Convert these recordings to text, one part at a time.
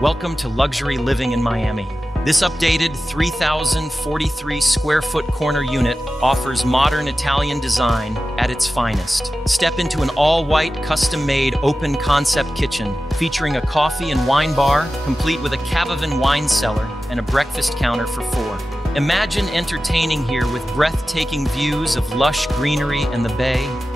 Welcome to luxury living in Miami. This updated 3,043 square foot corner unit offers modern Italian design at its finest. Step into an all white, custom made, open concept kitchen featuring a coffee and wine bar, complete with a Cavavin wine cellar and a breakfast counter for four. Imagine entertaining here with breathtaking views of lush greenery and the bay,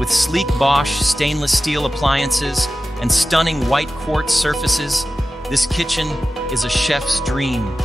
with sleek Bosch stainless steel appliances and stunning white quartz surfaces. This kitchen is a chef's dream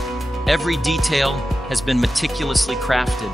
Every detail has been meticulously crafted,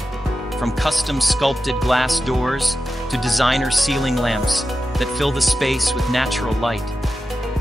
from custom sculpted glass doors to designer ceiling lamps that fill the space with natural light.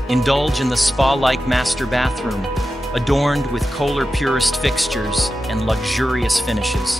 Indulge in the spa-like master bathroom, adorned with Kohler Purist fixtures and luxurious finishes.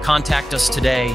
Contact us today.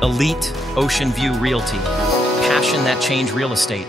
Elite Ocean View Realty. Passion that change real estate.